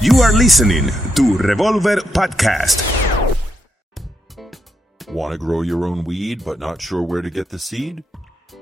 You are listening to Revolver Podcast. Want to grow your own weed but not sure where to get the seed?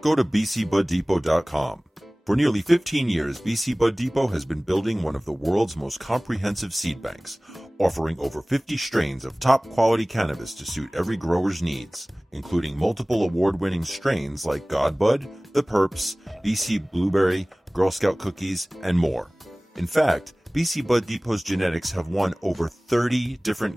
Go to bcbuddepot.com. For nearly 15 years, BC Bud Depot has been building one of the world's most comprehensive seed banks, offering over 50 strains of top quality cannabis to suit every grower's needs, including multiple award winning strains like Godbud, The Purps, BC Blueberry, Girl Scout Cookies, and more. In fact, BC Bud Depot's genetics have won over 30 different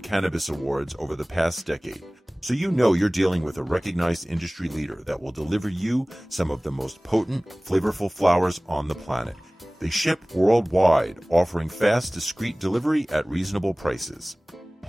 cannabis awards over the past decade. So you know you're dealing with a recognized industry leader that will deliver you some of the most potent, flavorful flowers on the planet. They ship worldwide, offering fast, discreet delivery at reasonable prices.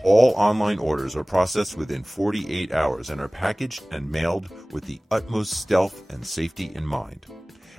All online orders are processed within 48 hours and are packaged and mailed with the utmost stealth and safety in mind.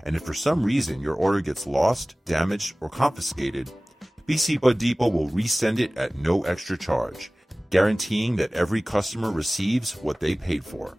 And if for some reason your order gets lost, damaged, or confiscated, BC Bud Depot will resend it at no extra charge, guaranteeing that every customer receives what they paid for.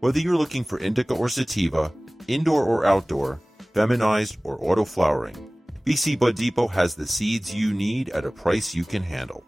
Whether you're looking for indica or sativa, indoor or outdoor, feminized or auto flowering, BC Bud Depot has the seeds you need at a price you can handle.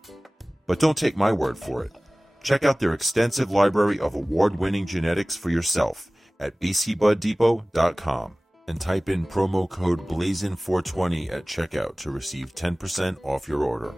But don't take my word for it. Check out their extensive library of award winning genetics for yourself at bcbuddepot.com and type in promo code BLAZIN420 at checkout to receive 10% off your order.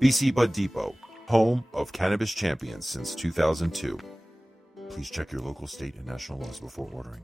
BC Bud Depot, home of cannabis champions since 2002. Please check your local state and national laws before ordering.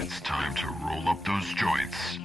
It's time to roll up those joints,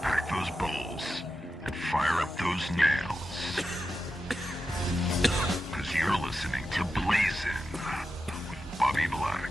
pack those bowls, and fire up those nails. Because you're listening to Blazin' with Bobby Black.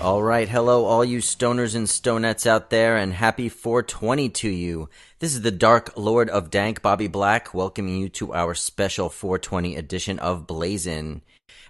All right, hello, all you stoners and stonettes out there, and happy 420 to you. This is the Dark Lord of Dank, Bobby Black, welcoming you to our special 420 edition of Blazin'.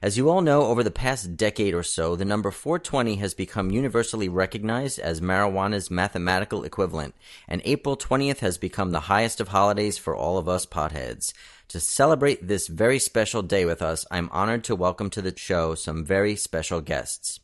As you all know, over the past decade or so, the number 420 has become universally recognized as marijuana's mathematical equivalent, and April 20th has become the highest of holidays for all of us potheads. To celebrate this very special day with us, I'm honored to welcome to the show some very special guests.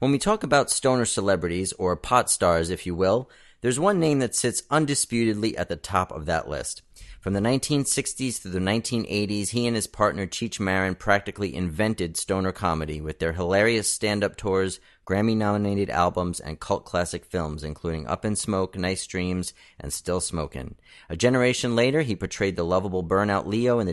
When we talk about stoner celebrities, or pot stars if you will, there's one name that sits undisputedly at the top of that list. From the 1960s through the 1980s, he and his partner Cheech Marin practically invented stoner comedy with their hilarious stand-up tours, Grammy-nominated albums, and cult classic films, including Up in Smoke, Nice Dreams, and Still Smokin'. A generation later, he portrayed the lovable burnout Leo in the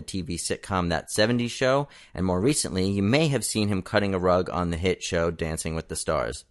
TV sitcom That 70s Show, and more recently, you may have seen him cutting a rug on the hit show Dancing with the Stars.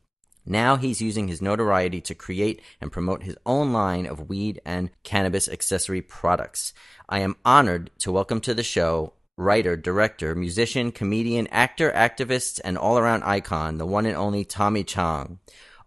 Now he's using his notoriety to create and promote his own line of weed and cannabis accessory products. I am honored to welcome to the show writer, director, musician, comedian, actor, activist, and all around icon, the one and only Tommy Chong.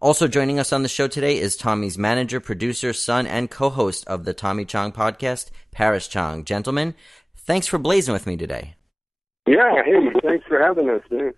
Also joining us on the show today is Tommy's manager, producer, son, and co-host of the Tommy Chong podcast, Paris Chong. Gentlemen, thanks for blazing with me today. Yeah, hey, thanks for having us, man.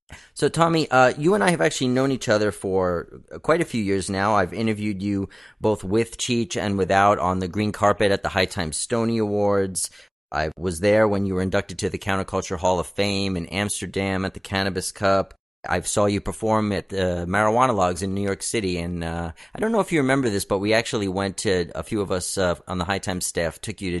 So, Tommy, uh, you and I have actually known each other for quite a few years now. I've interviewed you both with Cheech and without on the green carpet at the High Times Stony Awards. I was there when you were inducted to the Counterculture Hall of Fame in Amsterdam at the Cannabis Cup. I saw you perform at the Marijuana-Logues in New York City, and uh, I don't know if you remember this, but we actually went to a few of us uh, on the High Times staff took you to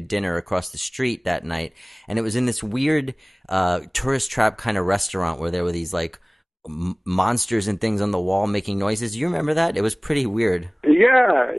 dinner across the street that night, and it was in this weird uh, tourist trap kind of restaurant where there were these like m- monsters and things on the wall making noises. You remember that? It was pretty weird. Yeah,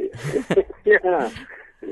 yeah,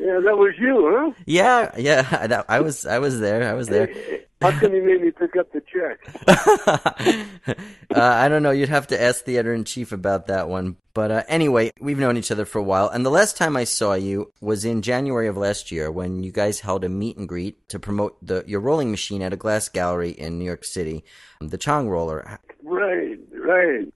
yeah. That was you, huh? Yeah, yeah. That, I was, I was there. I was there. How come you made me pick up the check? uh, I don't know. You'd have to ask the editor in chief about that one. But uh, anyway, we've known each other for a while, and the last time I saw you was in January of last year when you guys held a meet and greet to promote the your rolling machine at a glass gallery in New York City, the Chong Roller. Right, right.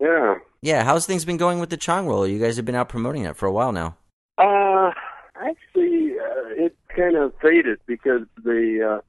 Yeah. Yeah, how's things been going with the Chong Roller? You guys have been out promoting that for a while now. Uh, it kind of faded because the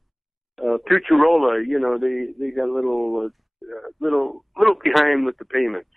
uh, uh, Futurola, you know, they they got a little uh, little little behind with the payments.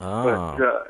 Oh, But uh,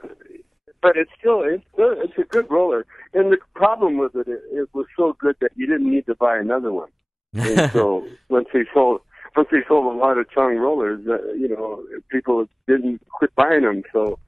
but it's still it's good. It's a good roller. And the problem with it, it, it was so good that you didn't need to buy another one. And so once they sold once they sold a lot of Chong rollers, uh, you know, people didn't quit buying them. So,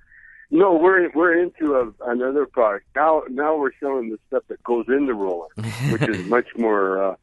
no, we're we're into a, another product now. Now we're selling the stuff that goes in the roller, which is much more uh,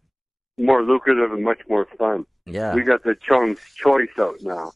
more lucrative and much more fun. Yeah. We got the Chong's Choice out now.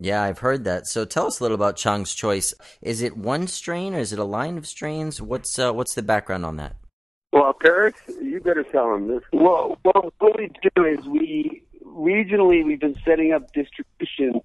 Yeah, I've heard that. So tell us a little about Chong's Choice. Is it one strain or is it a line of strains? What's uh, what's the background on that? Well, Paris, you better tell them this. Well, well, what we do is we regionally we've been setting up distribution,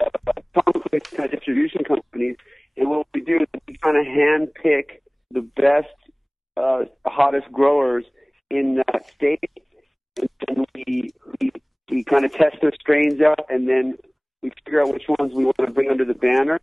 uh, of distribution companies, and what we do is we kind of hand pick the best, uh, hottest growers in that state, and then we we, we kind of test those strains out, and then we figure out which ones we want to bring under the banner,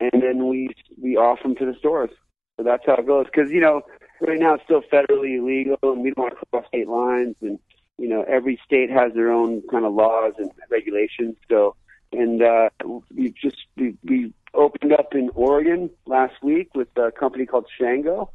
and then we we offer them to the stores. So that's how it goes. Because you know, right now it's still federally illegal, and we don't want to cross state lines. And you know, every state has their own kind of laws and regulations. So, and uh, we just we, we opened up in Oregon last week with a company called Shango,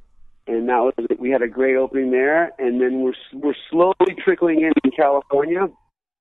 and that was we had a great opening there. And then we're we're slowly trickling in in California,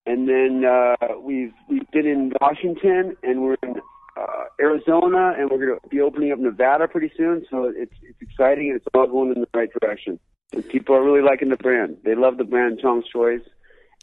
and then uh, we've we've been in Washington, and we're in uh, Arizona, and we're going to be opening up Nevada pretty soon. So it's it's exciting, and it's all going in the right direction. And people are really liking the brand. They love the brand Chong's Choice,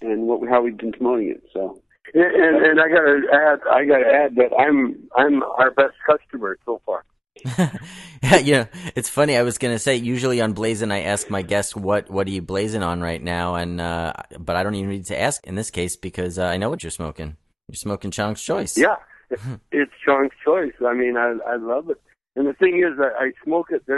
and what how we've been promoting it. So And, and, I gotta add, I gotta add that I'm I'm our best customer so far. yeah, you know, it's funny. I was gonna say usually on Blazin', I ask my guests what what are you blazing on right now, and uh, but I don't even need to ask in this case because uh, I know what you're smoking. You're smoking Chong's Choice. Yeah, it's Chong's choice. I mean, I I love it. And the thing is, I, I smoke it, then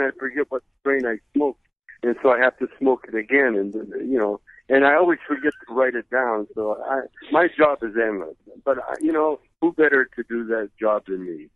I forget what strain I smoked, and so I have to smoke it again, and you know, and I always forget to write it down. So I, my job is endless. But I, you know, who better to do that job than me?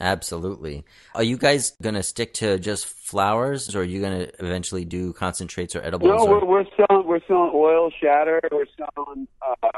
Absolutely. Are you guys gonna stick to just flowers, or are you gonna eventually do concentrates or edibles? no, or- we're we're selling we're selling oil shatter. We're selling uh,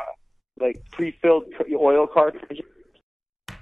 like pre-filled oil cartridges.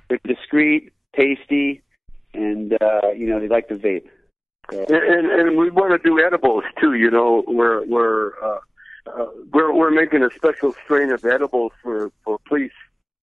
They're discreet, tasty, and uh, you know they like to vape. So, And, and and we want to do edibles too. You know, we're we're uh, uh, we're we're making a special strain of edibles for for police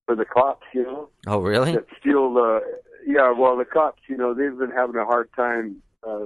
for the cops. You know. oh, really? that steal uh yeah well the cops you know they've been having a hard time uh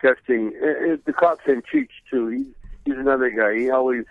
testing it, it, the cops and cheech too he's he's another guy he always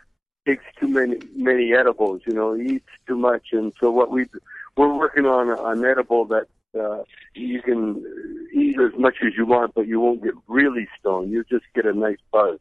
takes too many many edibles you know he eats too much and so what we we're working on an edible that uh you can eat as much as you want but you won't get really stoned you just get a nice buzz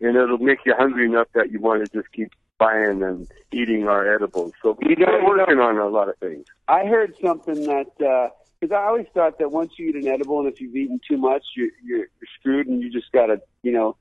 and it'll make you hungry enough that you want to just keep buying and eating our edibles. So You know- we're working on a lot of things. I heard something that because I always thought that once you eat an edible and if you've eaten too much, you're you're, you're screwed and you just gotta you know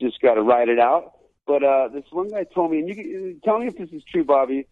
just gotta ride it out. But uh, this one guy told me, and you can, tell me if this is true, Bobby,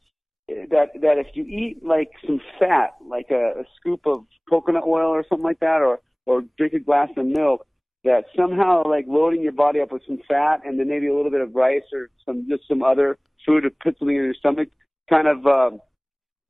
that that if you eat like some fat, like a, a scoop of coconut oil or something like that, or or drink a glass of milk, that somehow like loading your body up with some fat and then maybe a little bit of rice or some just some other food to put something in your stomach kind of uh,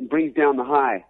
brings down the high.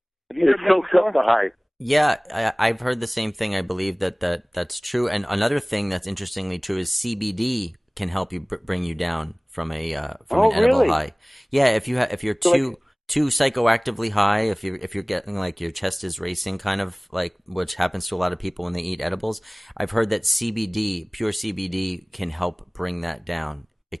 Have you it heard soaks up the high Yeah, I, I've heard the same thing. I believe that, that that's true. And another thing that's interestingly true is CBD can help you br- bring you down from a uh, from Oh, an edible really? high. Yeah, if you ha- if you're So, too like- too psychoactively high, if you're if you're getting like your chest is racing, kind of like which happens to a lot of people when they eat edibles. I've heard that CBD, pure CBD, can help bring that down. It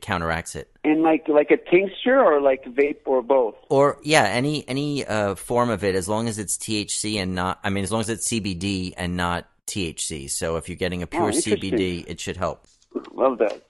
counteracts it. and like like a tincture or like vape or both. Or yeah, any any uh, form of it, as long as it's THC and not. I mean, as long as it's CBD and not THC. So if you're getting a pure Oh. CBD, it should help. Love that.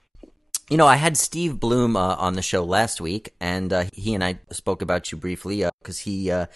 You know, I had Steve Bloom uh, on the show last week, and uh, he and I spoke about you briefly because he uh,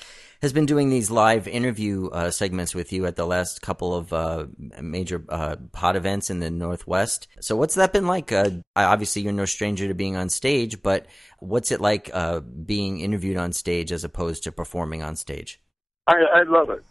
has been doing these live interview uh, segments with you at the last couple of uh, major uh, pod events in the Northwest. So, what's that been like? Uh, obviously, you're no stranger to being on stage, but what's it like uh, being interviewed on stage as opposed to performing on stage? I, I love it.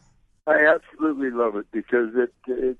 I absolutely love it because it, it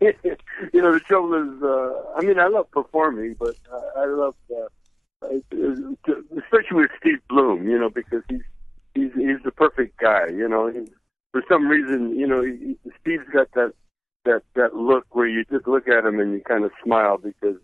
you know, the trouble is, uh, I mean, I love performing, but uh, I love, uh, uh, especially with Steve Bloom, you know, because he's he's he's the perfect guy. You know, he, for some reason, you know, he, Steve's got that that that look where you just look at him and you kind of smile because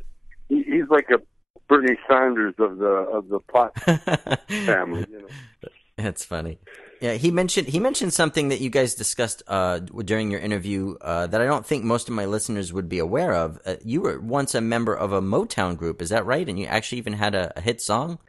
he, he's like a Bernie Sanders of the of the pot family. You know. That's funny. Yeah, he mentioned he mentioned something that you guys discussed uh, during your interview uh, that I don't think most of my listeners would be aware of. Uh, you were once a member of a Motown group, is that right? And you actually even had a, a hit song.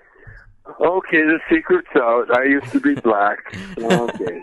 Okay, the secret's out. I used to be black. Okay.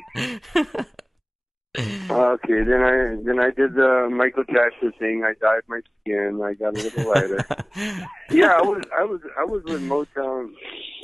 Okay, then I then I did the Michael Jackson thing. I dyed my skin. I got a little lighter. yeah, I was I was I was with Motown.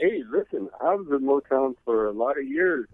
Hey, listen, I was with Motown for a lot of years.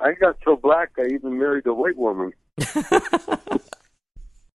I, I got so black I even married a white woman. uh,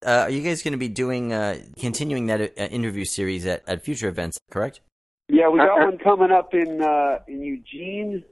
are you guys going to be doing uh, continuing that uh, interview series at, at future events? Correct? Yeah, we got one coming up in uh, in Eugene,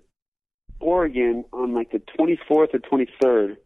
Oregon, on like the 24th or 23rd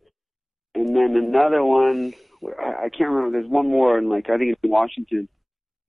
and then another one. I, I can't remember. There's one more, in like I think it's in Washington,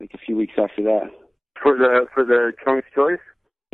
like a few weeks after that. For the for the Chong's Choice.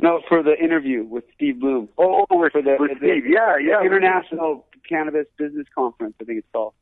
No, for the interview with Steve Bloom. Oh, oh for the, with Steve. Yeah, yeah. International Cannabis Business Conference. I think it's called.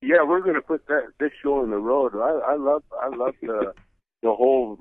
Yeah, we're going to put that this show on the road. I, I love I love the the whole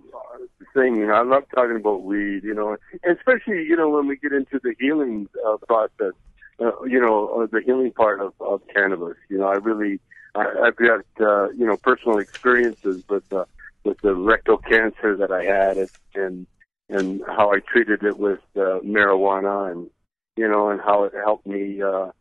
thing. You know, I love talking about weed. You know, especially you know when we get into the healing uh, process uh, you know, uh, the healing part of, of cannabis. You know, I really, I, I've got, uh, you know, personal experiences with, uh, with the rectal cancer that I had and, and, and how I treated it with, uh, marijuana and, you know, and how it helped me, uh,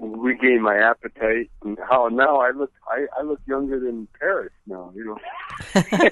regain my appetite and how now I look, I, I look younger than Paris now, you know.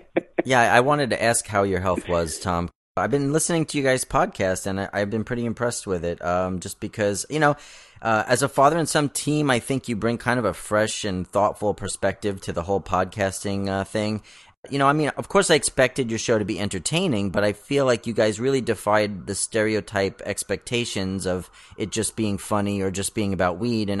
yeah, I wanted to ask how your health was, Tom, I've been listening to you guys' podcast, and I, have been pretty impressed with it. Um, just because you know, uh, as a father and son team, I think you bring kind of a fresh and thoughtful perspective to the whole podcasting uh, thing. You know, I mean, of course, I expected your show to be entertaining, but I feel like you guys really defied the stereotype expectations of it just being funny or just being about weed, and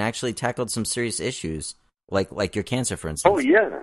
actually tackled some serious issues, like like your cancer, for instance. Oh yeah.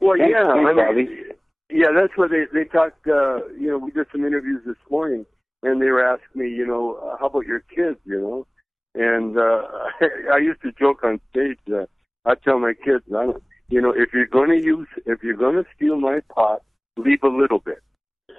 Well, yeah. I mean, yeah, that's what they they talked. Uh, you know, we did some interviews this morning, and they were asking me, you know, uh, how about your kids, you know? And uh, I used to joke on stage that I tell my kids, I don't, you know, if you're going to use, if you're going to steal my pot, leave a little bit.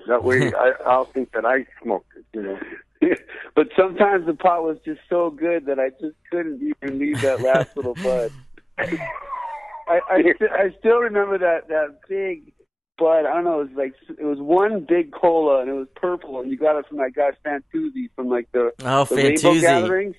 That way, I, I'll think that I smoked it, you know. but sometimes the pot was just so good that I just couldn't even leave that last little bud. I, I I still remember that that big bud. I don't know. It was like it was one big cola, and it was purple, and you got it from that guy Fantuzzi from like the oh the Fantuzzi. gatherings.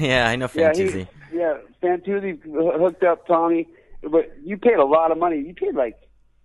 yeah, I know Fantuzzi. Yeah, he, yeah, Fantuzzi hooked up Tommy, but you paid a lot of money. You paid like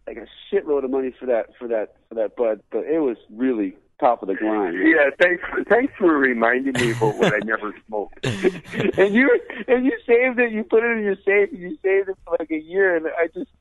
like a shitload of money for that for that for that bud, but it was really top of the grind. Yeah, thanks for, thanks for reminding me about what I never smoked. and you and you saved it. You put it in your safe, and you saved it for like a year. And I just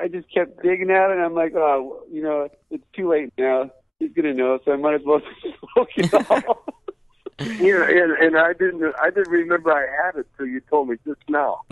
I just kept digging at it, and I'm like, oh, you know, it's too late now. He's gonna know, so I might as well smoke it all. you know, and, and I didn't, I didn't remember I had it till you told me just now.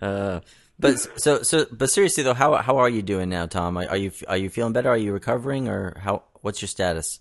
Uh, but so, so, but seriously though, how how are you doing now, Tom? Are you are you feeling better? Are you recovering, or how? What's your status?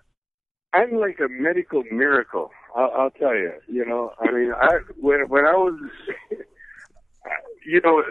I'm like a medical miracle. I'll, I'll tell you. You know, I mean, I when when I was you know,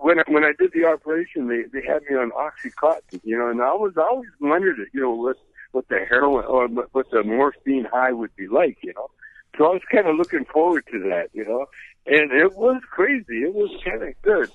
when I, when I did the operation, they they had me on OxyContin, you know, and I was I always wondered, you know, what what the heroin or what the morphine high would be like, you know. So I was kind of looking forward to that, you know, and it was crazy. It was kind of good,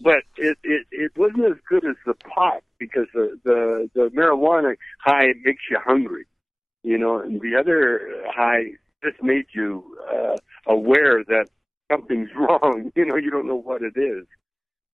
but it it it wasn't as good as the pot because the the the marijuana high makes you hungry, you know, and the other high just made you uh, aware that something's wrong. You know, you don't know what it is.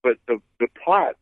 But the the pot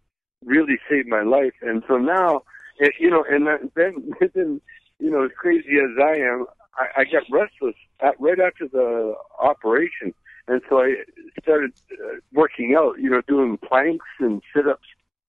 really saved my life, and so now, it, you know, and then then you know, as crazy as I am, I, I got restless at, right after the operation, and so I started uh, working out. You know, doing planks and sit ups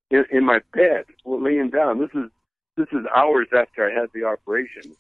in, in my bed, laying down. This is this is hours after I had the operation.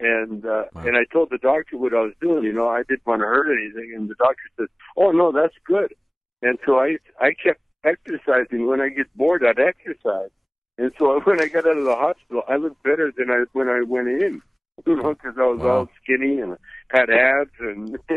And uh, wow. and I told the doctor what I was doing. You know, I didn't want to hurt anything, and the doctor said, "Oh no, that's good." And so I I kept exercising. When I get bored, I'd exercise. And so when I got out of the hospital, I looked better than I when I went in. You know, because I was wow. all skinny and had abs, and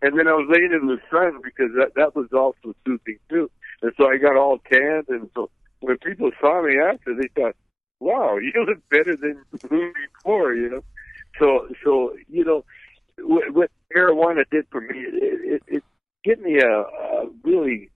and then I was laying in the sun because that that was also soothing too. And so I got all tanned, and so when people saw me after, they thought, wow, you look better than before, you know. So, so you know, what, what marijuana did for me, it, it, it gave me a, a really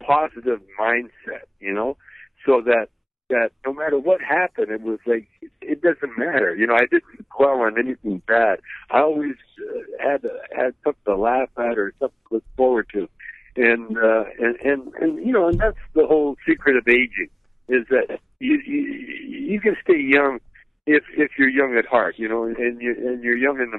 positive mindset, you know, so that that no matter what happened, it was like it doesn't matter. You know, I didn't dwell on anything bad. I always uh, had had something to laugh at or something to look forward to, and uh, and and and you know, and that's the whole secret of aging is that you you, you can stay young if if you're young at heart, you know, and you and you're young in the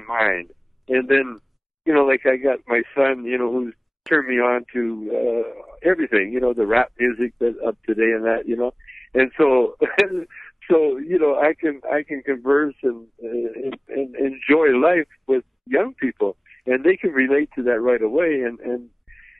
mind, and then you know, like I got my son, you know, who's turned me on to uh, everything, you know, the rap music that's up today and that, you know, and so so you know I can I can converse and, and and enjoy life with young people, and they can relate to that right away, and and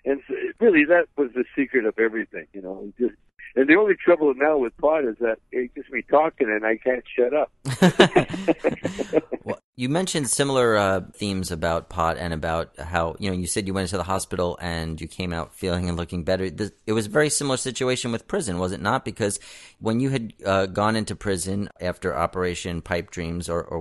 and so really that was the secret of everything, you know, just and the only trouble now with pot is that it gets me talking and I can't shut up. well, you mentioned similar uh, themes about pot and about how you know you said you went into the hospital and you came out feeling and looking better. It was a very similar situation with prison, was it not? Because when you had uh, gone into prison after Operation Pipe Dreams or, or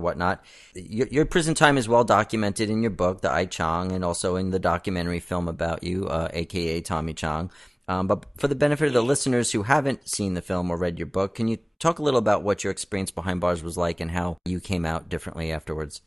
whatnot, your, your, prison time is well documented in your book, The I Chong, and also in the documentary film about you, uh, aka Tommy Chong. Um, but for the benefit of the listeners who haven't seen the film or read your book, can you talk a little about what your experience behind bars was like and how you came out differently afterwards?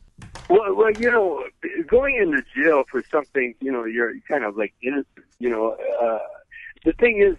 Well, well, you know, going into jail for something, you know, you're kind of like innocent. You know, uh, the thing is,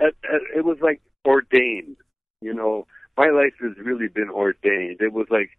uh, uh, it was like ordained. You know, my life has really been ordained. It was like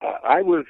uh, I was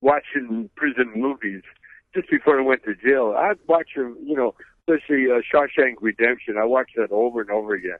watching prison movies just before I went to jail. I'd watch you know, especially uh, Shawshank Redemption. I watched that over and over again,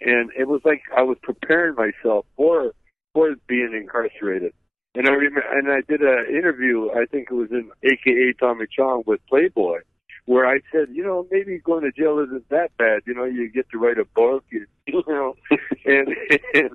and it was like I was preparing myself for for being incarcerated. And I remember, and I did an interview. I think it was in AKA Tommy Chong with Playboy, where I said, you know, maybe going to jail isn't that bad. You know, you get to write a book, you, you know, and and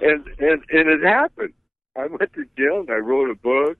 and and and it happened. I went to jail and I wrote a book,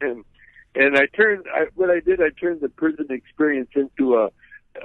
and and I turned I, what I did. I turned the prison experience into a,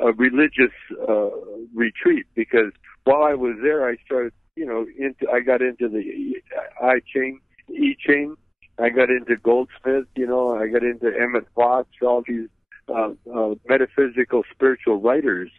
a religious uh, retreat because while I was there, I started, you know, into I got into the I Ching, I Ching. I got into Goldsmith, you know, I got into Emmett Fox, all these uh, uh, metaphysical spiritual writers,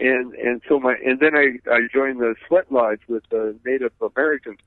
and and so my and then I I joined the Sweat Lodge with the Native Americans,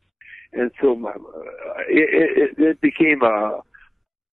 and so my, it, it, it became a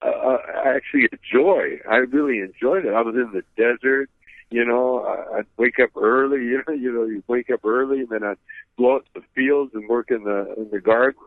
uh, uh, actually a joy. I really enjoyed it. I was in the desert, you know. I'd wake up early, you know. You know, you wake up early, and then I'd go out to the fields and work in the in the garden,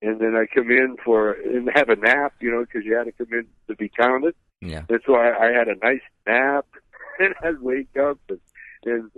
and then I come in for and have a nap, you know, because you had to come in to be counted. Yeah. And so I, I had a nice nap, and I'd wake up and. And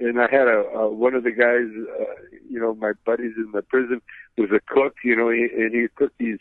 and I had a, a one of the guys, uh, you know, my buddies in the prison was a cook, you know, he, and he cooked these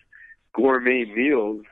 gourmet meals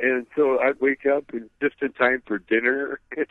and so I'd wake up and just in time for dinner. it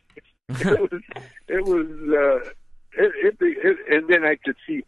was, it was, uh, it, it, it, and then I could see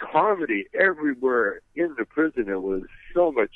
comedy everywhere in the prison. It was so much,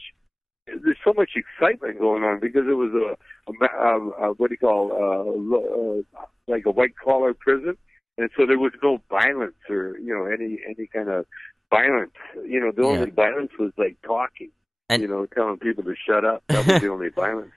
there's so much excitement going on because it was a, a, a, a what do you call, uh, uh, like a white collar prison. And so there was no violence or, you know, any, any kind of violence. You know, the yeah. only violence was like talking. And, you know, telling people to shut up. That was the only violence.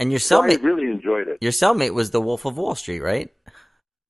And your cellmate, so really enjoyed it. Your cellmate was the Wolf of Wall Street, right?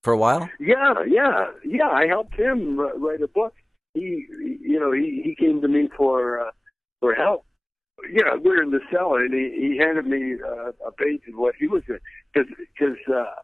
For a while. Yeah, yeah, yeah. I helped him write a book. He, you know, he he came to me for uh, for help. Yeah, we were in the cell, and he he handed me uh, a page of what he was doing because because uh,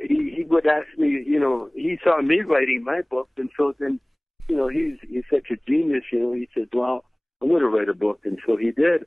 he he would ask me. You know, he saw me writing my book, and so then, you know, he's he's such a genius. You know, he said, "Well, I'm going to write a book," and so he did,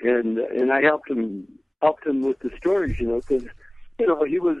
and and I helped him helped him with the stories, you know, because you know he was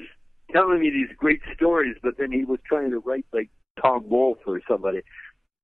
telling me these great stories, but then he was trying to write like Tom Wolfe or somebody,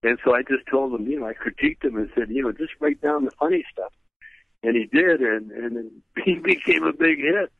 and so I just told him, you know, I critiqued him and said, you know, just write down the funny stuff, and he did, and and he became a big hit.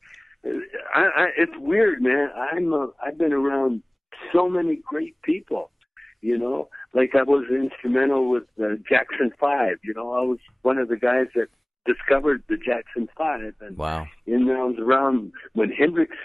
I, I, it's weird, man. I'm a, I've been around so many great people, you know. Like I was instrumental with the Jackson Five. You know, I was one of the guys that discovered the Jackson Five, and wow. and I was around when Hendrix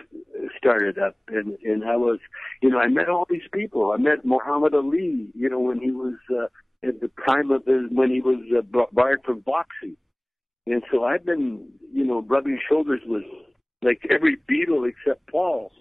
started up, and and I was, you know, I met all these people. I met Muhammad Ali, you know, when he was uh, at the time of his, when he was uh, barred from boxing. And so I've been, you know, rubbing shoulders with like every Beatle except Paul.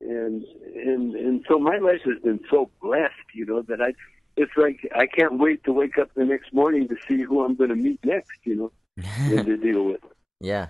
And and and so my life has been so blessed, you know, that I it's like I can't wait to wake up the next morning to see who I'm going to meet next, you know, to deal with. Yeah.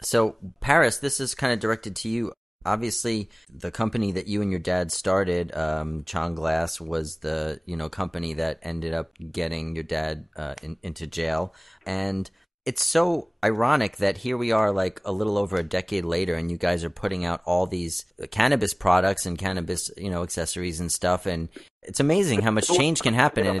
So, Paris, this is kind of directed to you. Obviously, the company that you and your dad started, um, Chong Glass, was the you know company that ended up getting your dad uh, in, into jail, and it's so ironic that here we are, like a little over a decade later, and you guys are putting out all these cannabis products and cannabis, you know, accessories and stuff, and it's amazing how much change can happen in a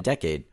decade.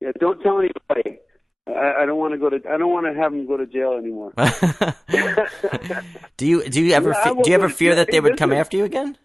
Yeah, don't tell anybody. I, I don't want to go to. I don't want to have him go to jail anymore. do you do you ever Yeah, fe- do you ever fear that they would come after you again?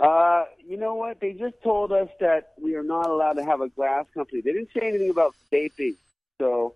Uh, you know what? They just told us that we are not allowed to have a glass company. They didn't say anything about vaping. So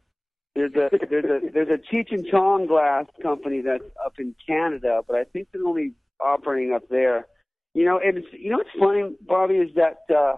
there's a there's a there's a Cheech and Chong glass company that's up in Canada, but I think they're only operating up there. You know, and it's you know what's funny, Bobby, is that uh,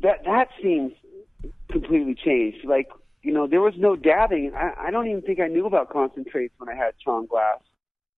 that that seems completely changed. Like you know, there was no dabbing. I, I don't even think I knew about concentrates when I had Chong glass,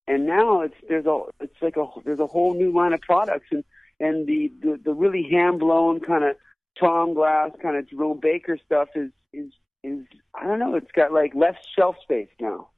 and now it's there's a it's like a there's a whole new line of products and and the the, the really hand blown kind of Tom Glass kind of Jerome Baker stuff is is is I don't know. It's got like less shelf space now.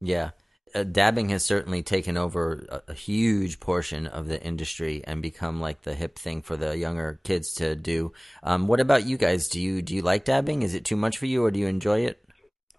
Yeah. Uh, dabbing has certainly taken over a, a huge portion of the industry and become like the hip thing for the younger kids to do. Um, what about you guys? Do you do you like dabbing? Is it too much for you, or do you enjoy it?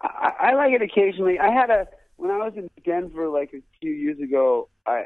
I, I like it occasionally. I had a when I was in Denver like a few years ago. I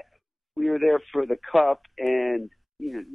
we were there for the cup, and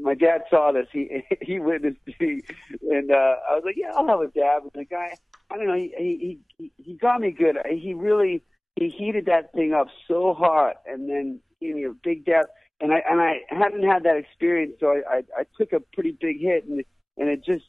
my dad saw this. He he witnessed me, and uh, I was like, yeah, I'll have a dab. And the guy, I don't know, he he he, he got me good. He really he heated that thing up so hot, and then me a big dab. And I and I hadn't had that experience, so I I, I took a pretty big hit, and and it just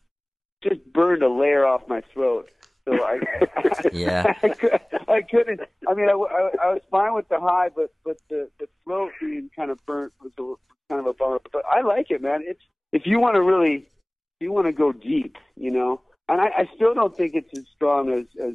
just burned a layer off my throat. So I, Yeah. I, could, I couldn't. I mean, I, I, I was fine with the high, but but the the throat being kind of burnt was a, kind of a bummer. But I like it, man. It's if you want to really, if you want to go deep, you know. And I, I still don't think it's as strong as as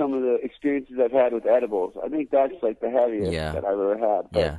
some of the experiences I've had with edibles. I think that's like the heaviest Yeah. that I've ever had. But Yeah.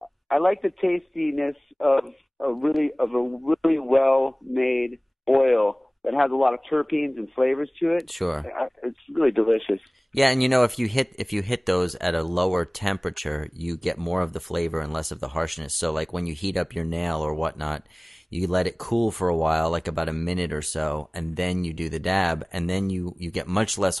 I like the tastiness of a really of a really well made oil that has a lot of terpenes and flavors to it. Sure. It's really delicious. Yeah, and you know if you hit if you hit those at a lower temperature, you get more of the flavor and less of the harshness. So like when you heat up your nail or whatnot, you let it cool for a while, like about a minute or so, and then you do the dab, and then you you get much less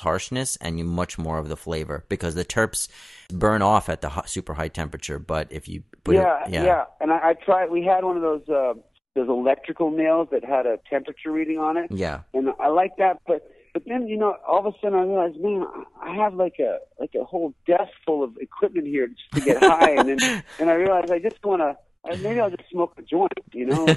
harshness and you much more of the flavor because the terps burn off at the hot, super high temperature. But if you put yeah, it, yeah, And I, I tried. We had one of those uh, those electrical nails that had a temperature reading on it, yeah, and I like that. But but then you know, all of a sudden I realized, man, I have like a like a whole desk full of equipment here just to get high, and then and I realized I just want to. Maybe I'll just smoke a joint, you know.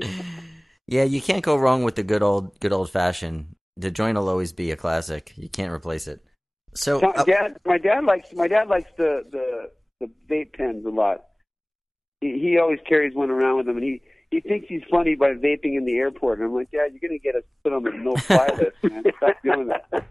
yeah, you can't go wrong with the good old good old fashioned. The joint will always be a classic. You can't replace it. So uh, dad, my dad likes my dad likes the the the vape pens a lot. He, he always carries one around with him, and he he thinks he's funny by vaping in the airport. And I'm like, Dad, you're gonna get us put on the no fly list, man. Stop doing that.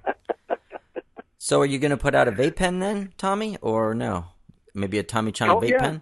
So are you going to put out a vape pen then, Tommy, or no? Maybe a Tommy Chong Oh, vape yeah. pen?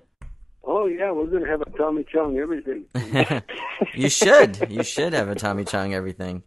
Oh yeah, we're gonna have a Tommy Chong everything. you should. You should have a Tommy Chong everything.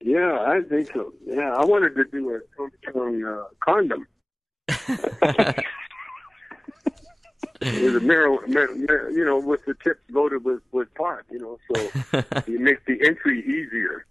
Yeah, I think so. Yeah, I wanted to do a Tommy Chong uh, condom. with a mar- mar- mar- you know, with the tips loaded with with pot. You know, so you make the entry easier.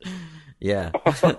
yeah.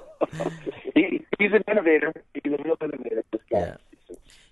He, he's an innovator. He's a real innovator. This guy. Yeah.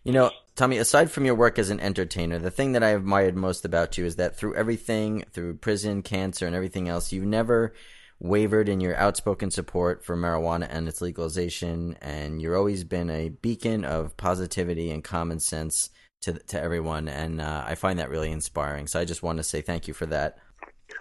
You know, Tommy, aside from your work as an entertainer, the thing that I admired most about you is that through everything, through prison, cancer, and everything else, you've never wavered in your outspoken support for marijuana and its legalization, and you've always been a beacon of positivity and common sense to to everyone, and uh, I find that really inspiring. So I just want to say thank you for that.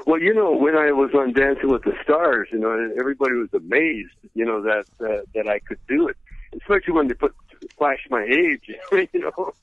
Well, you know, when I was on Dancing with the Stars, you know, everybody was amazed, you know, that uh, that I could do it, especially when they put flash my age, you know,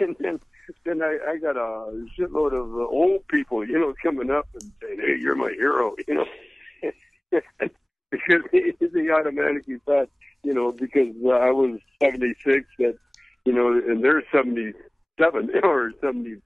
and then then I, I got a shitload of uh, old people, you know, coming up and saying, "Hey, you're my hero," you know. because they automatically thought, you know, because I was 76, that, you know, and they're 77 or 72,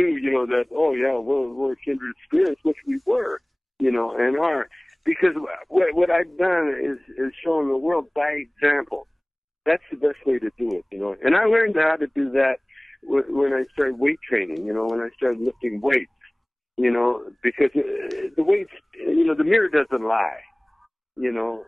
you know, that, oh, yeah, we're, we're kindred spirits, which we were, you know, and are. Because what, what I've done is, is shown the world by example. That's the best way to do it, you know. And I learned how to do that when I started weight training, you know, when I started lifting weights, you know, because uh, the weights, you know, the mirror doesn't lie you know,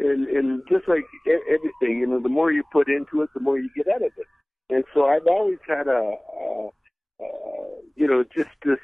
and and just like everything, you know, the more you put into it, the more you get out of it. And so I've always had a, a, a you know, just this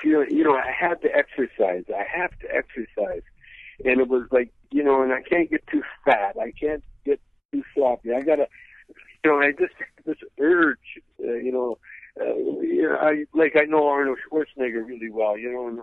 feeling, you know, I had to exercise. I have to exercise, and it was like, you know, and I can't get too fat. I can't get too sloppy. I gotta, you know, I just this urge, uh, you know. Uh, you know, I like I know Arnold Schwarzenegger really well, you know, and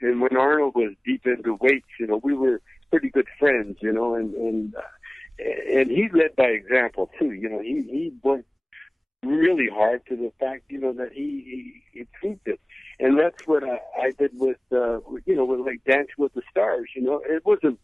and when Arnold was deep into weights, you know, we were pretty good friends, you know, and and uh, and he led by example too. You know, he he worked really hard to the fact, you know, that he he, he proved it, and that's what I, I did with, uh, you know, with like Dance with the Stars. You know, it wasn't,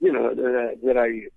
you know, that, that I,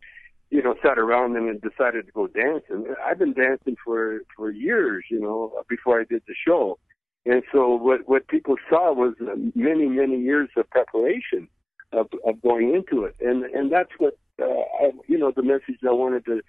you know, sat around and decided to go dancing. I've been dancing for for years, you know, before I did the show and so what, what people saw was many, many years of preparation of, of going into it. And, and that's what, uh, I, you know, the message I wanted to,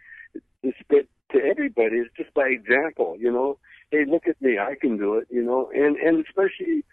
to spit to everybody is just by example, you know, hey, look at me, I can do it, you know, and, and especially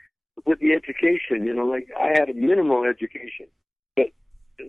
with the education, you know, like I had a minimal education, but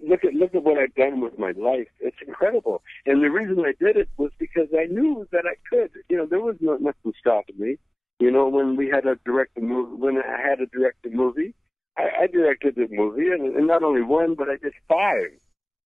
look at, look at what I've done with my life. It's incredible. And the reason I did it was because I knew that I could, you know, there was no, nothing stopping me. You know, when we had a directed movie, when I had a directed movie, I, I directed the movie, and, and not only one, but I did five.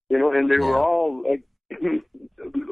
You know, and they yeah. were all like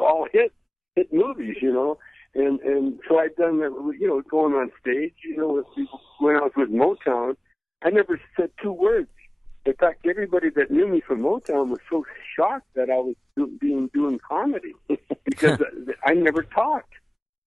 all hit hit movies. You know, and and so I'd done that. You know, going on stage. You know, with people, when I was with Motown, I never said two words. In fact, everybody that knew me from Motown was so shocked that I was do, being doing comedy because I never talked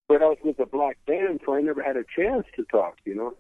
but I was with a black band, so I never had a chance to talk, you know,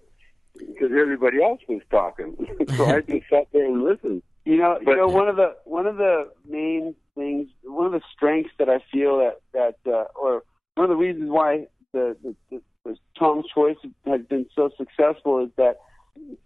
because everybody else was talking. so I just sat there and listened. You know, but, you know, one of the one of the main things, one of the strengths that I feel that that, uh, or one of the reasons why the, the, the, the Tom's Choice has been so successful is that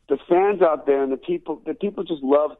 the fans out there and the people, the people just love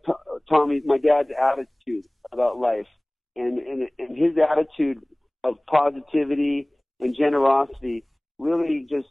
Tommy, my dad's attitude about life, and and and his attitude of positivity and generosity really just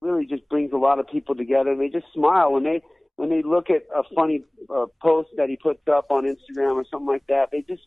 really just brings a lot of people together and they just smile when they when they look at a funny uh, post that he puts up on Instagram or something like that they just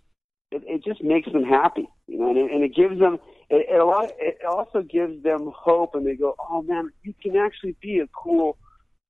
it, it just makes them happy you know and it, and it gives them it, it a lot it also gives them hope and they go oh man you can actually be a cool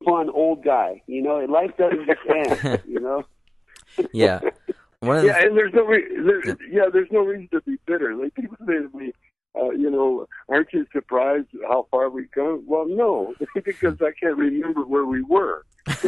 fun old guy you know life doesn't end you know yeah yeah, and there's no re- there, yeah. yeah, there's no reason to be bitter. Like people say to me, uh, you know, aren't you surprised how far we've come? Well, no, because I can't remember where we were.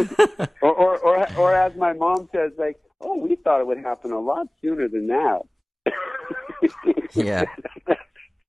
or, or, or, or as my mom says, like, oh, we thought it would happen a lot sooner than that. yeah.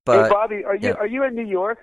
But, hey, Bobby, are you yeah. are you in New York?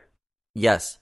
Yes.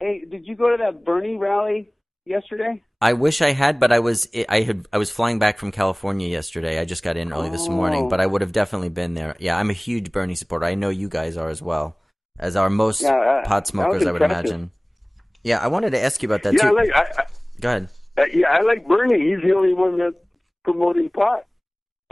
Hey, did you go to that Bernie rally yesterday? I wish I had, but I was I had I was flying back from California yesterday. I just got in early this morning, but I would have definitely been there. Yeah, I'm a huge Bernie supporter. I know you guys are as well, as are most yeah, uh, pot smokers. I would imagine. Yeah, I wanted to ask you about that yeah, too. I like, I, I, Go ahead. Uh, yeah, I like Bernie. He's the only one that's promoting pot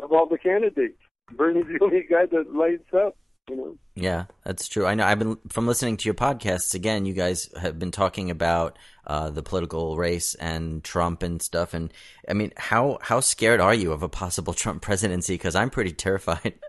of all the candidates. Bernie's the only guy that lights up. You know? Yeah, that's true. I know. I've been from listening to your podcasts again. You guys have been talking about uh, the political race and Trump and stuff. And I mean, how how scared are you of a possible Trump presidency? Because I'm pretty terrified.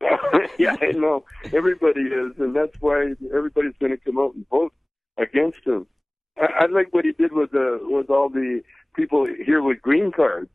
yeah, I know. Everybody is, and that's why everybody's going to come out and vote against him. I, I like what he did with the with all the people here with green cards.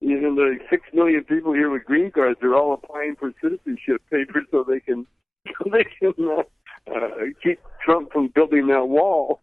You know, the six million people here with green cards. They're all applying for citizenship papers so they can so they can uh, uh, keep Trump from building that wall.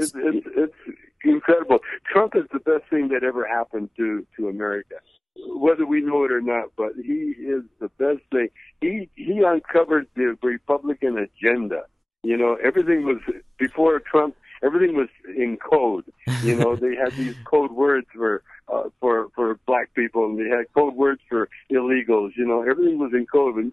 It's, it's, it's incredible. Trump is the best thing that ever happened to to America, whether we know it or not. But he is the best thing. He he uncovered the Republican agenda. You know, everything was before Trump. Everything was in code. You know, they had these code words for uh, for for black people, and they had code words for illegals. You know, everything was in code, and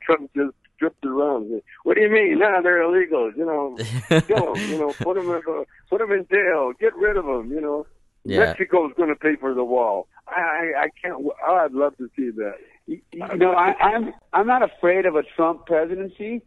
Trump just drifted around. What do you mean? No, they're illegals. You know, kill them. You know, put them in, uh, put them in jail. Get rid of them. You know, Yeah. Mexico's going to pay for the wall. I I, I can't. I'd love to see that. You know, I, I'm I'm not afraid of a Trump presidency,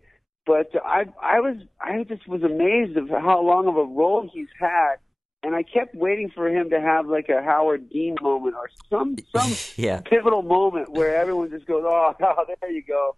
but I I was I just was amazed of how long of a role he's had, and I kept waiting for him to have like a Howard Dean moment or some some Yeah. pivotal moment where everyone just goes, oh, there you go.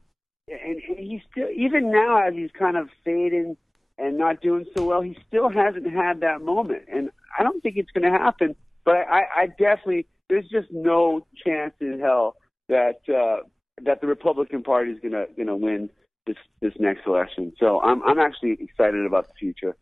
And, and he's still, even now, as he's kind of fading and not doing so well, he still hasn't had that moment. And I don't think it's going to happen. But I, I definitely, there's just no chance in hell that uh, that the Republican Party is going to going to win this this next election. So I'm I'm actually excited about the future.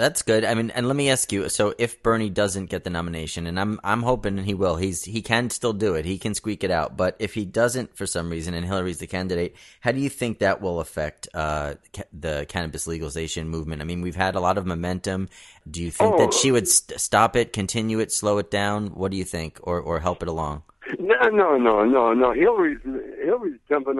That's good. I mean, and let me ask you. So, if Bernie doesn't get the nomination, and I'm I'm hoping he will, he's he can still do it. He can squeak it out. But if he doesn't for some reason, and Hillary's the candidate, how do you think that will affect uh, ca- the cannabis legalization movement? I mean, we've had a lot of momentum. Do you think Oh. that she would st- stop it, continue it, slow it down? What do you think, or or help it along? No, no, no, no, no. Hillary's Hillary's jumping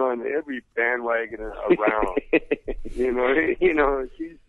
on every bandwagon around. you know, you know, she's she's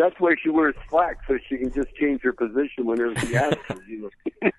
that's why she wears slacks so she can just change her position whenever she has to. You know,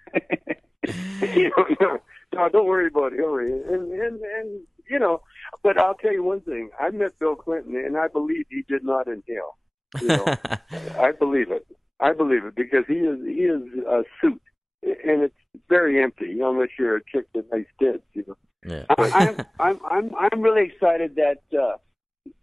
you know no, no, don't worry about Hillary. And and and you know, but I'll tell you one thing. I met Bill Clinton, and I believe he did not inhale. You know, I believe it. I believe it because he is he is a suit, and it's very empty unless you're a chick that nice tits. You know. yeah. I- I'm I'm I'm I'm really excited that uh,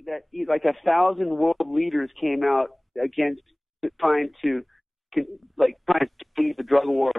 that like a thousand world leaders came out against trying to like trying to change the drug war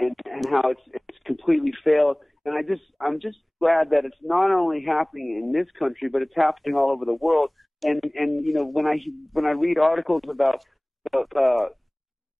and and how it's it's completely failed. And I just I'm just glad that it's not only happening in this country, but it's happening all over the world. And and you know when I when I read articles about uh,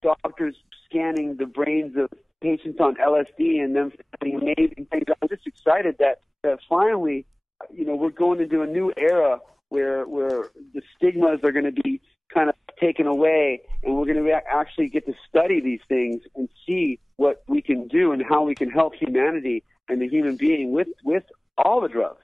doctors scanning the brains of patients on LSD and them finding amazing things. I'm just excited that, that finally, you know, we're going into a new era where where the stigmas are going to be kind of taken away, and we're going to actually get to study these things and see what we can do and how we can help humanity and the human being with with all the drugs.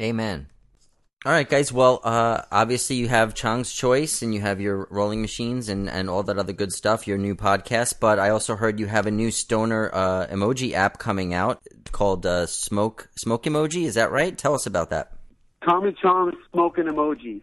Amen. All right, guys. Well, uh, obviously you have Chong's Choice and you have your rolling machines and, and all that other good stuff, your new podcast. But I also heard you have a new stoner uh, emoji app coming out called uh, Smoke Smoke Emoji. Is that right? Tell us about that. Tommy Chong smoking emojis,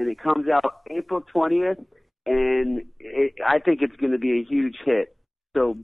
and it comes out April twentieth, and it, I think it's going to be a huge hit. So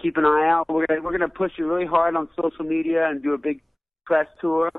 keep an eye out. We're gonna, we're going to push it really hard on social media and do a big press tour.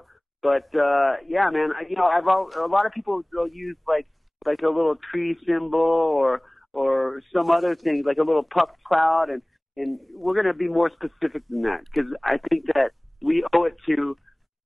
But uh, yeah, man, you know, I've al- a lot of people will use like like a little tree symbol or or some other thing, like a little puff cloud, and and we're going to be more specific than that because I think that we owe it to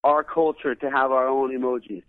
our culture to have our own emojis.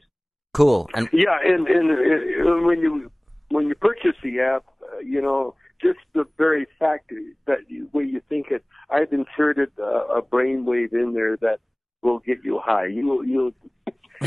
Cool. And Yeah, and, and when you when you purchase the app, uh, you know, just the very fact that you, way you think it, I've inserted uh, a brainwave in there that will get you high. You you'll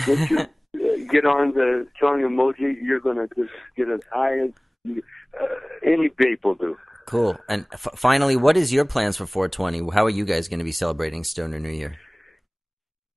once you uh, get on the strong emoji, you're gonna just get as high as you, uh, any vape will do. cool. And f- finally, what is your plans for 420? How are you guys going to be celebrating Stoner New Year?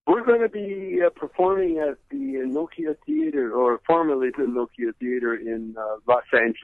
We're going to be uh, performing at the Nokia Theater, or formerly the Nokia Theater in uh, Los Angeles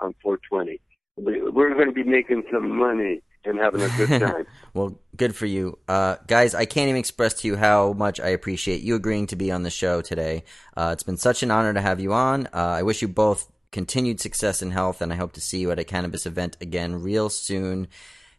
on 420. We- We're going to be making some money and having a good time. Well, good for you. Uh, guys, I can't even express to you how much I appreciate you agreeing to be on the show today. Uh, it's been such an honor to have you on. Uh, I wish you both continued success and health, and I hope to see you at a cannabis event again real soon.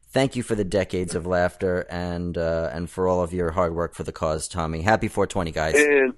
Thank you for the decades of laughter and uh, and for all of your hard work for the cause, Tommy. Happy 420, guys. and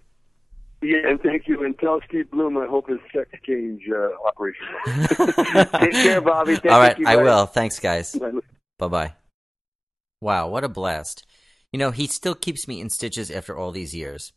yeah, and thank you. And tell Steve Bloom I hope his sex change uh, operation. Take care, Bobby. Thank all right, you, I buddy. will. Thanks, guys. Bye bye. Wow, what a blast. You know, he still keeps me in stitches after all these years.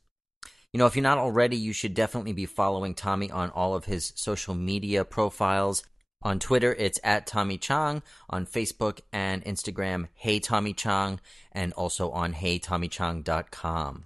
You know, if you're not already, you should definitely be following Tommy on all of his social media profiles. On Twitter, it's at Tommy Chong. On Facebook and Instagram, Hey Tommy Chong. And also on HeyTommyChong.com.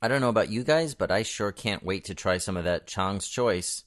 I don't know about you guys, but I sure can't wait to try some of that Chong's Choice.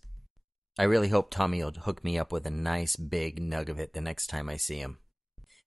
I really hope Tommy will hook me up with a nice big nug of it the next time I see him.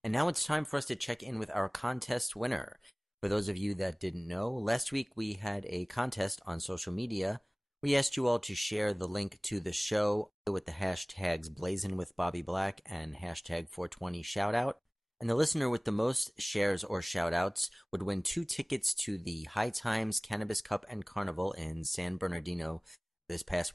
And now it's time for us to check in with our contest winner. For those of you that didn't know, last week we had a contest on social media. We asked you all to share the link to the show with the hashtags Blazing with Bobby Black and hashtag 420 shoutout. And the listener with the most shares or shoutouts would win two tickets to the High Times Cannabis Cup and Carnival in San Bernardino this past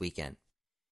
weekend.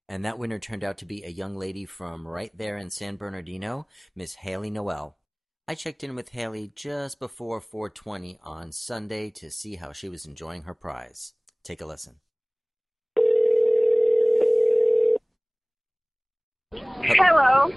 And that winner turned out to be a young lady from right there in San Bernardino, Miss Haley Noel. I checked in with Haley just before 420 on Sunday to see how she was enjoying her prize. Take a listen. Hello.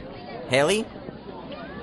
Haley?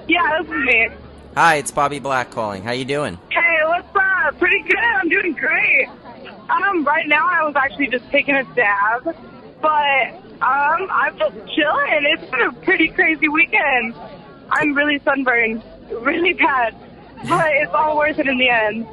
Yeah, this is me. Hi, it's Bobby Black calling. How you doing? Hey, what's up? Pretty good. I'm doing great. Um, right now I was actually just taking a dab, but um, I'm just chilling. It's been a pretty crazy weekend. I'm really sunburned, really bad, but it's all worth it in the end.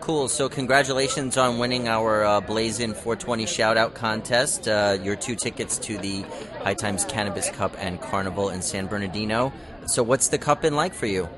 Cool. So, congratulations on winning our uh, Blazin 420 shout out contest. Uh, your two tickets to the High Times Cannabis Cup and Carnival in San Bernardino. So, what's the cup been like for you?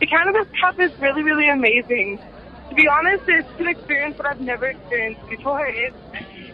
The cannabis cup is really, really amazing. To be honest, it's an experience that I've never experienced before. It's,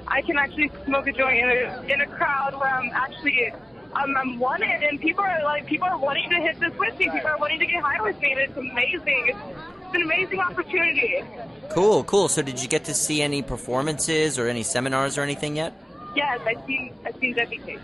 I can actually smoke a joint in a, in a crowd where I'm actually I'm, I'm wanted, and people are like people are wanting to hit this with me. People are wanting to get high with me, and it's amazing. It's, it's an amazing opportunity. Cool, cool. So, did you get to see any performances or any seminars or anything yet? Yes, I've seen I've seen Debbie.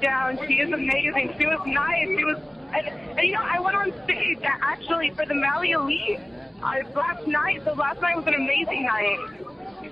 Yeah, and she is amazing. She was nice. She was, and, and you know, I went on stage actually for the Mali Elite uh, last night. So last night was an amazing night.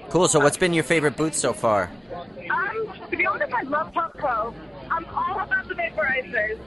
Cool. So, what's been your favorite booth so far? Um, to be honest, I love Pop Pro. I'm all about the vaporizers.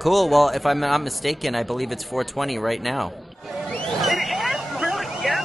Cool. Well, if I'm not mistaken, I believe it's 420 right now. It is really, yep.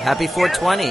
Happy 420.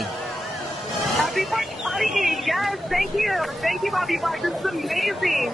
Happy 420. Yes, thank you. Thank you, Bobby Black. This is amazing.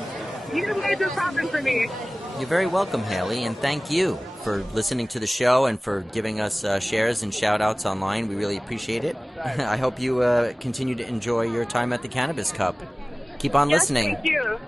You made this happen for me. You're very welcome, Haley, and thank you for listening to the show and for giving us uh, shares and shout outs online. We really appreciate it. I hope you uh, continue to enjoy your time at the Cannabis Cup. Keep on Yes, listening. Thank you.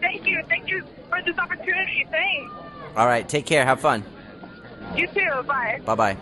Thank you. Thank you for this opportunity. Thanks. All right, take care. Have fun. You too. Bye. Bye bye.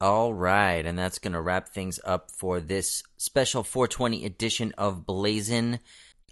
All right, and that's going to wrap things up for this special 420 edition of Blazin.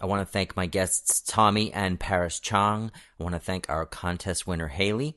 I want to thank my guests Tommy and Paris Chong. I want to thank our contest winner Haley.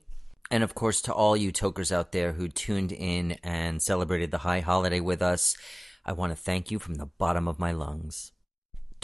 And of course, to all you tokers out there who tuned in and celebrated the high holiday with us, I want to thank you from the bottom of my lungs.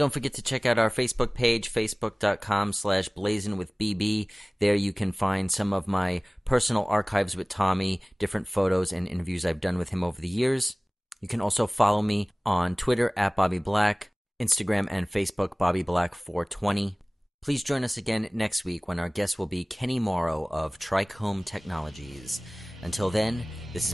Don't forget to check out our Facebook page, facebook.com slash blazing with BB. There you can find some of my personal archives with Tommy, different photos and interviews I've done with him over the years. You can also follow me on Twitter at Bobby Black, Instagram and Facebook Bobby Black 420. Please join us again next week when our guest will be Kenny Morrow of Trichome Technologies. Until then, this is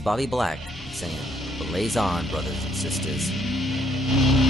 Bobby Black saying, Blaze on, brothers and sisters.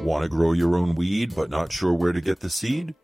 Want to grow your own weed but not sure where to get the seed?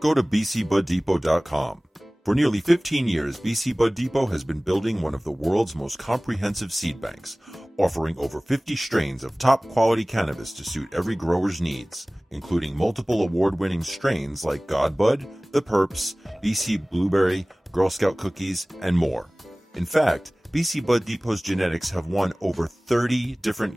Go to bcbuddepot.com. For nearly 15 years, BC Bud Depot has been building one of the world's most comprehensive seed banks, offering over 50 strains of top quality cannabis to suit every grower's needs, including multiple award winning strains like Godbud, The Purps, BC Blueberry, Girl Scout Cookies, and more. In fact, BC Bud Depot's genetics have won over 30 different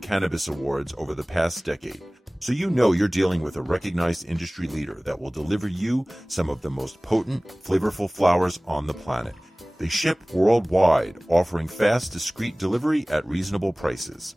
cannabis awards over the past decade so you know you're dealing with a recognized industry leader that will deliver you some of the most potent, flavorful flowers on the planet. They ship worldwide, offering fast, discreet delivery at reasonable prices.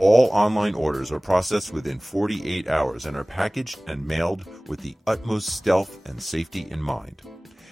All online orders are processed within 48 hours and are packaged and mailed with the utmost stealth and safety in mind.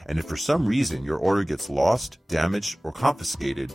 And if for some reason your order gets lost, damaged, or confiscated,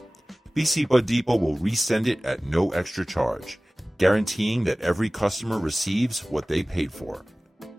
BC Bud Depot will resend it at no extra charge guaranteeing that every customer receives what they paid for.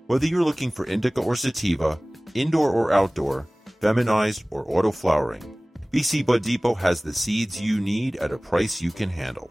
Whether you're looking for indica or sativa, indoor or outdoor, feminized or auto flowering, BC Bud Depot has the seeds you need at a price you can handle.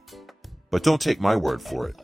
But don't take my word for it.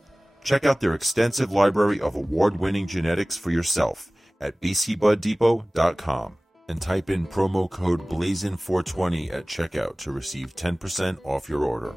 Check out their extensive library of award winning genetics for yourself at bcbuddepot.com and type in promo code BLAZIN420 at checkout to receive 10% off your order.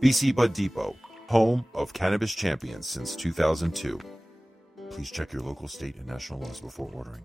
BC Bud Depot home of cannabis champions since 2002. Please check your local state and national laws before ordering.